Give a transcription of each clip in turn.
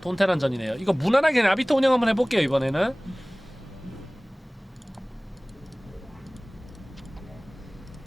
톤테란전이네요. 이거 무난하게 아비토 운영 한번 해볼게요 이번에는.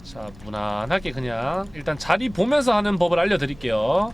자 무난하게 그냥 일단 자리 보면서 하는 법을 알려드릴게요.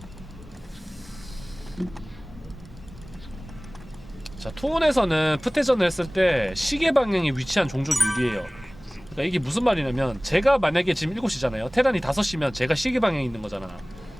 자 투혼에서는 푸테전을 했을 때 시계 방향에 위치한 종족이 유리해요. 그러니까 이게 무슨 말이냐면 제가 만약에 지금 7시잖아요. 테란이 5시면 제가 시계 방향에 있는 거잖아.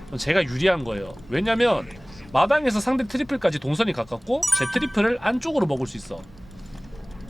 그럼 제가 유리한 거예요. 왜냐면 마당에서 상대 트리플까지 동선이 가깝고 제 트리플을 안쪽으로 먹을 수 있어.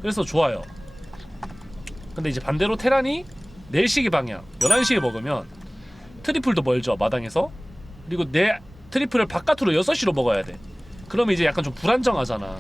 그래서 좋아요. 근데 이제 반대로 테란이 4시계 방향 11시에 먹으면 트리플도 멀죠 마당에서 그리고 내 트리플을 바깥으로 6시로 먹어야 돼 그러면 이제 약간 좀 불안정하잖아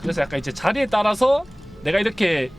그래서 약간 이제 자리에 따라서 내가 이렇게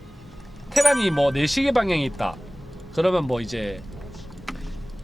테란이 뭐 4시계 방향에 있다 그러면 뭐 이제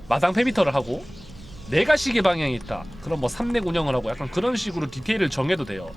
마당 페비터를 하고 내가 시계 방향에 있다 그럼 뭐 3넥 운영을 하고 약간 그런 식으로 디테일을 정해도 돼요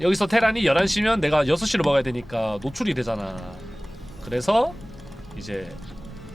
여기서 테란이 11시면 내가 6시로 먹어야 되니까 노출이 되잖아. 그래서 이제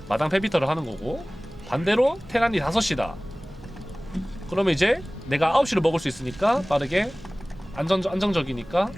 마당 페비터를 하는 거고 반대로 테란이 5시다. 그러면 이제 내가 9시로 먹을 수 있으니까 빠르게 안정, 안정적이니까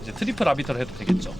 이제 트리플 아비터를 해도 되겠죠.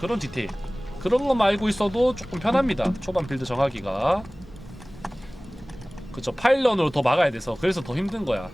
그런 디테일. 그런 것만 알고 있어도 조금 편합니다. 초반 빌드 정하기가. 그쵸 파일런으로 더 막아야 돼서 그래서 더 힘든 거야.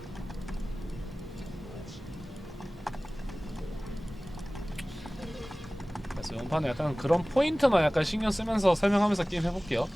그래서 연판에 약간 그런 포인트만 약간 신경 쓰면서 설명하면서 게임 해볼게요.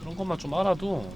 그런 것만 좀 알아도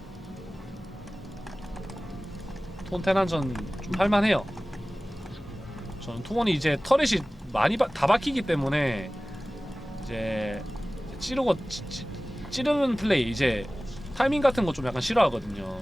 톤테난전 좀 할만해요. 저는 투원이 이제 터렛이 많이 바, 다 박히기 때문에 이제 찌르고 찌, 찌, 찌르는 플레이 이제 타이밍 같은 거 좀 약간 싫어하거든요.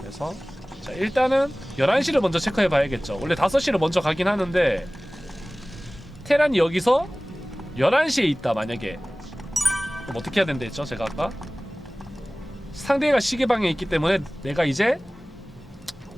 그래서 자 일단은 11시를 먼저 체크해 봐야겠죠. 원래 5시를 먼저 가긴 하는데 테란이 여기서 11시에 있다 만약에. 그럼 어떻게 해야 된다 했죠 제가 아까? 상대가 시계 방향에 있기 때문에 내가 이제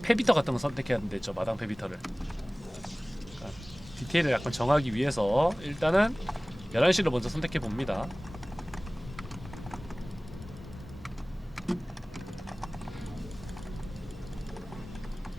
페비터 같은 거 선택해야 된다 했죠 마당 페비터를. 그러니까 디테일을 약간 정하기 위해서 일단은 11시를 먼저 선택해 봅니다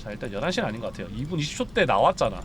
자 일단 11시는 아닌 것 같아요. 2분 20초 때 나왔잖아.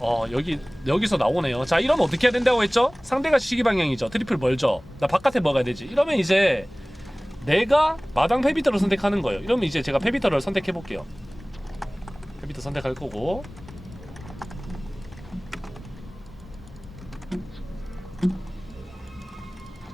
어 여기 여기서 나오네요. 자 이러면 어떻게 해야 된다고 했죠? 상대가 시기 방향이죠. 트리플 멀죠. 나 바깥에 먹어야 되지. 이러면 이제 내가 마당 페비터를 선택하는 거예요. 이러면 이제 제가 페비터를 선택해 볼게요. 페비터 선택할 거고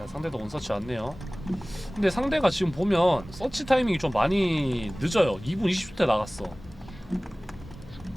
상대도 원서치 않네요. 근데 상대가 지금 보면 서치 타이밍이 좀 많이 늦어요. 2분 20초 때 나갔어.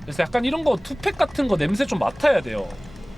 그래서 약간 이런 거 투팩 같은 거 냄새 좀 맡아야 돼요.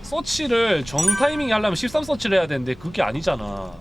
서치를 정 타이밍에 하려면 13 서치를 해야 되는데 그게 아니잖아.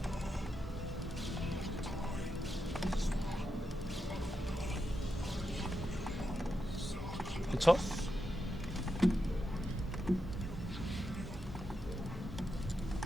그쵸?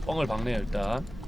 뻥을 박네요 일단. 온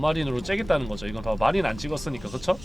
마린으로 째겠다는 거죠. 이건 봐 마린 안 찍었으니까 그쵸?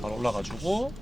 바로 올라가지고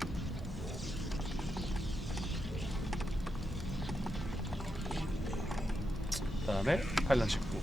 그 다음에 파일런 찍고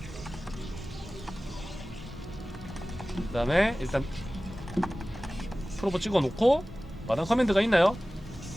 그 다음에 일단 프로보 찍어놓고 마당 커맨드가 있나요?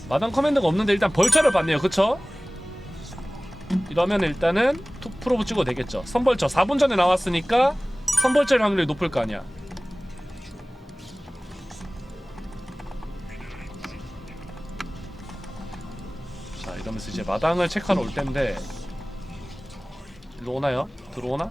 마당 커맨드가 없는데 일단 벌처를 봤네요. 그쵸? 이러면 일단은 투 프로브 찍어도 되겠죠 선벌처 4분 전에 나왔으니까 선벌처일 확률이 높을 거 아니야 자 이러면서 이제 마당을 체크하러 올 텐데 일로 오나요? 들어오나?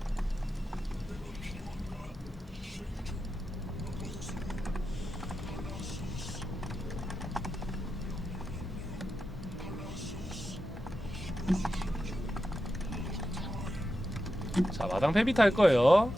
자 마당 페비타 할 거예요.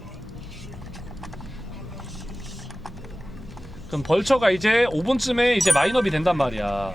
그럼 벌처가 이제 5분쯤에 이제 마인업이 된단 말이야.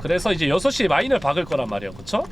그래서 이제 6시에 마인을 박을 거란 말이에요 그쵸?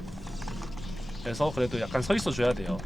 그래서 그래도 약간 서 있어 줘야 돼요.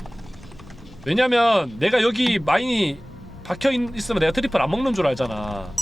왜냐면 내가 여기 마인이 박혀 있, 있으면 내가 트리플 안 먹는 줄 알잖아.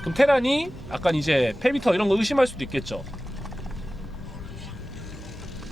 그럼 테란이 약간 이제 페비터 이런 거 의심할 수도 있겠죠.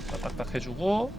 자, 딱딱 해주고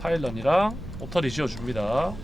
파일런이랑 오터리 지어줍니다.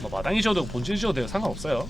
뭐 마당이 지어도 되고 본진 지어도 돼요. 상관없어요.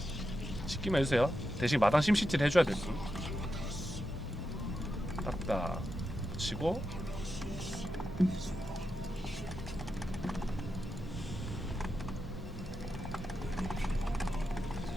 짓기만 해주세요. 대신 마당 심시티를 해줘야 될뿐 딱딱 치고.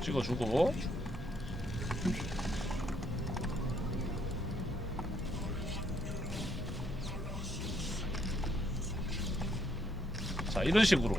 찍어주고 자 이런 식으로.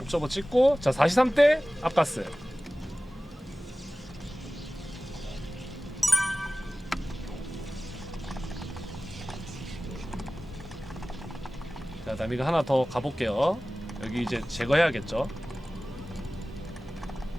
옵저버 찍고 자 43대 앞가스. 자 다음 이거 하나 더 가볼게요. 여기 이제 제거해야겠죠?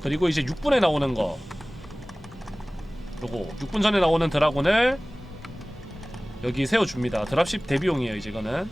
그리고 이제 6분에 나오는 거. 요거 6분 전에 나오는 드라곤을 여기 세워줍니다. 드랍십 대비용이에요 이제 이거는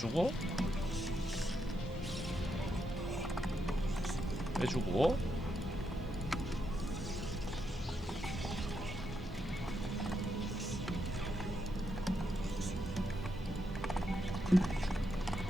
가주고 빼주고.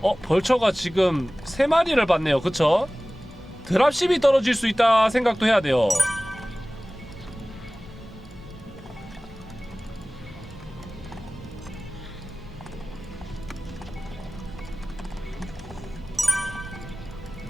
어 벌처가 지금 세 마리를 봤네요. 그쵸? 드랍십이 떨어질 수 있다 생각도 해야 돼요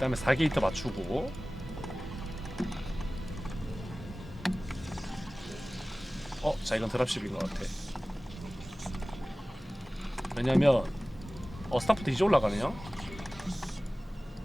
그 다음에 4게이트 맞추고 어? 자 이건 드랍십인 것 같아 왜냐면 어 스타프트 이제 올라가네요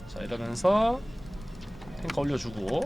자 이러면서 탱커 올려주고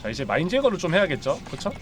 자 이제 마인 제거를 좀 해야겠죠 그쵸?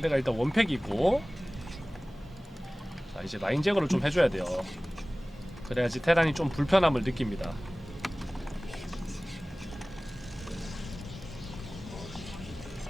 상대가 일단 원팩이고. 자 이제 마인 제거를 좀 해줘야 돼요. 그래야지 테란이 좀 불편함을 느낍니다.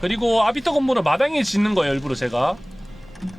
그리고 아비터 건물은 마당에 짓는 거예요 일부러 제가.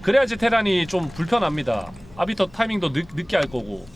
그래야지 테란이 좀 불편합니다. 아비터 타이밍도 늦, 늦게 할 거고.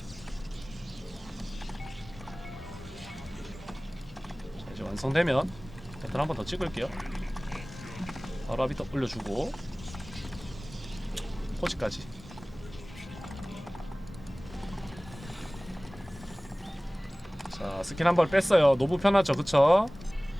자 이제 완성되면. 버튼 한번 더 찍을게요 아비터 올려주고 포지까지. 자 스킨 한번 뺐어요. 노브 편하죠 그쵸?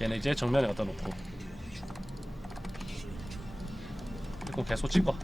얘는 이제 정면에 갖다 놓고. 이거 계속 찍어.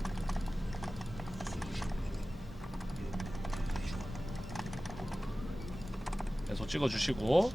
계속 찍어주시고.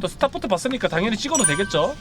또 스타포트 봤으니까 당연히 찍어도 되겠죠?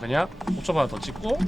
그냥 옵저버 하나 더 찍고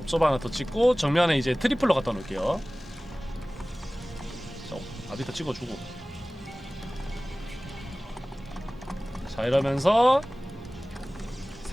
옵저버 하나 더 찍고 정면에 이제 트리플로 갖다 놓을게요 자, 아비터 찍어주고 자 이러면서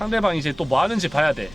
상대방이 이제 또 뭐 하는지 봐야 돼.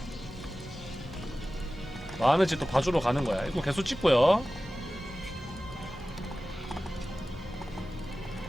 뭐또 봐주러 가는 거야. 이거 계속 찍고요.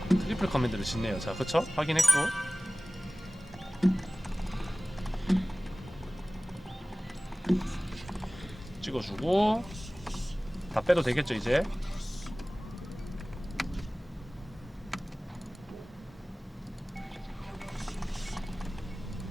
트리플 커맨드를 짓네요. 자, 그쵸? 확인했고. 찍어주고. 다 빼도 되겠죠 이제?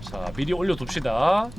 자 미리 올려둡시다.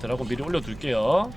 드라곤 미리 올려둘게요.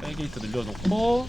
백게이트 늘려놓고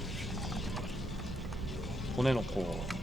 보내놓고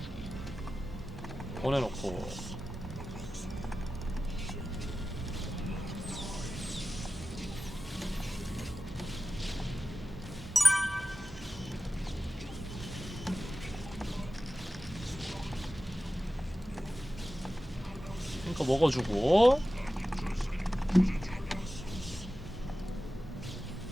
보내놓고. 탱커 먹어주고.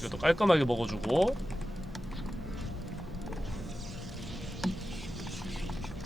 이것도 깔끔하게 먹어주고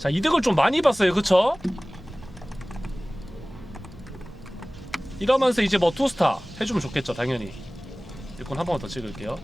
자 이득을 좀 많이 봤어요 그쵸? 이러면서 이제 뭐 투스타 해주면 좋겠죠 당연히 일꾼 한 번만 더 찍을게요.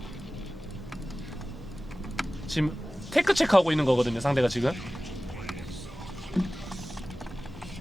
지금 테크 체크하고 있는 거거든요. 상대가 지금.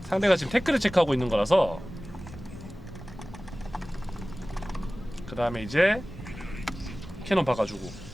상대가 지금 테크를 체크하고 있는 거라서 그 다음에 이제 캐논 박아주고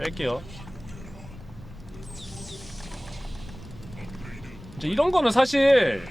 뺄게요. 이제 이런 거는 사실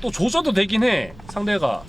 또 조져도 되긴 해 상대가.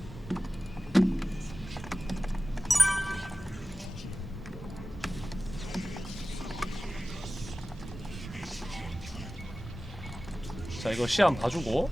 자 이거 시안 봐주고.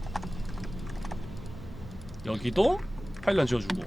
여기도 파일런 지어주고.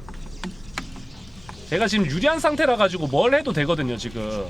제가 지금 유리한 상태라 가지고 뭘 해도 되거든요 지금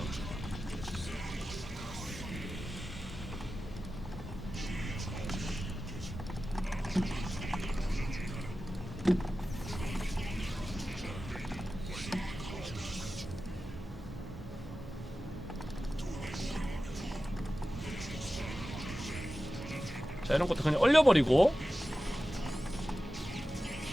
자 이런 것도 그냥 얼려버리고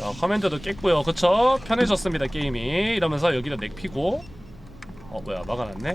자 커맨드도 깼고요. 그쵸? 편해졌습니다 게임이. 이러면서 여기다 넥 피고. 어 뭐야 막아놨네.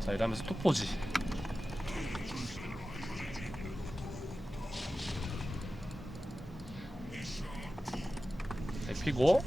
자 이러면서 토포지. 네, 피고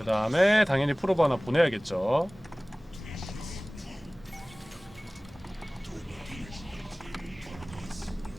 그 다음에 당연히 프로브 하나 보내야겠죠.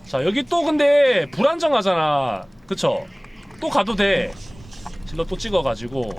자 여기 또 근데 불안정하잖아. 그쵸? 또 가도 돼. 질러 또 찍어가지고.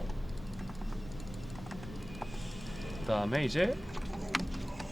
그 다음에 이제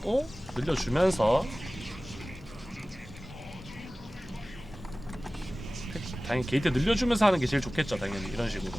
또 늘려주면서 당연히 게이트 늘려주면서 하는 게 제일 좋겠죠 당연히 이런 식으로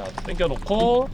자 땡겨놓고.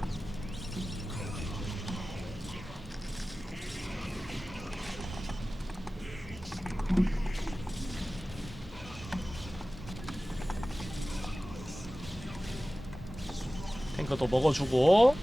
탱크도 먹어주고.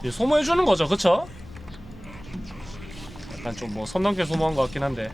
이제 소모해주는 거죠 그쵸? 약간 좀 뭐 선 넘게 소모한 것 같긴 한데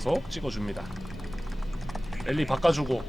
계속 찍어줍니다. 랠리 바꿔주고.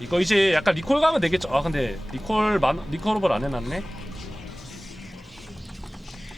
이거 이제 약간 리콜 가면 되겠죠? 아 근데 리콜 만 리콜업을 안 해놨네.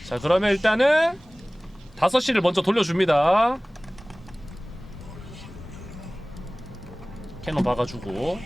자 그러면 일단은 5시를 먼저 돌려줍니다. 캐논 박아주고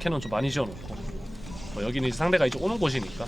캐논 좀 많이 지어놓고. 뭐 여기는 이제 상대가 이제 오는 곳이니까.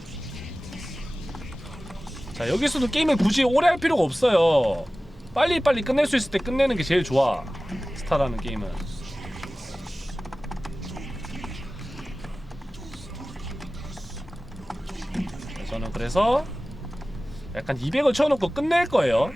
자 여기서도 게임을 굳이 오래 할 필요가 없어요. 빨리 빨리 끝낼 수 있을 때 끝내는 게 제일 좋아. 스타라는 게임은. 자, 저는 그래서 약간 200을 채워놓고 끝낼 거예요.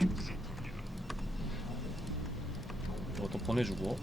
이것도 보내주고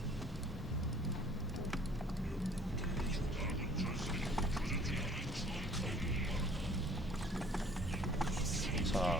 자.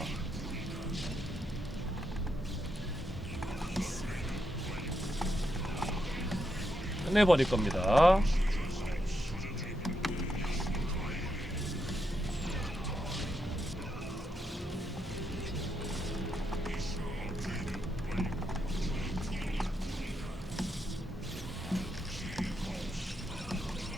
끝내버릴 겁니다.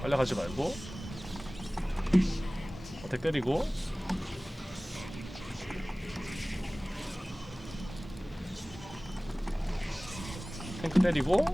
빨려가지 말고 어택 때리고 탱크 때리고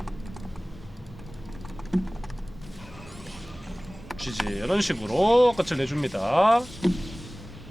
GG 이런 식으로 끝을 내줍니다.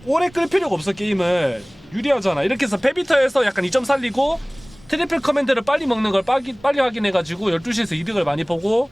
오래 끌 필요가 없어 게임을. 유리하잖아. 이렇게 해서 페비터에서 약간 2점 살리고 트리플 커맨드를 빨리 먹는 걸 빨리, 빨리 확인해가지고 12시에서 이득을 많이 보고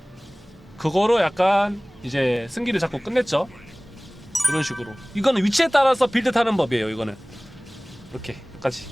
그거로 약간 이제 승기를 잡고 끝냈죠. 이런 식으로. 이거는 위치에 따라서 빌드 타는 법이에요 이거는. 이렇게 끝까지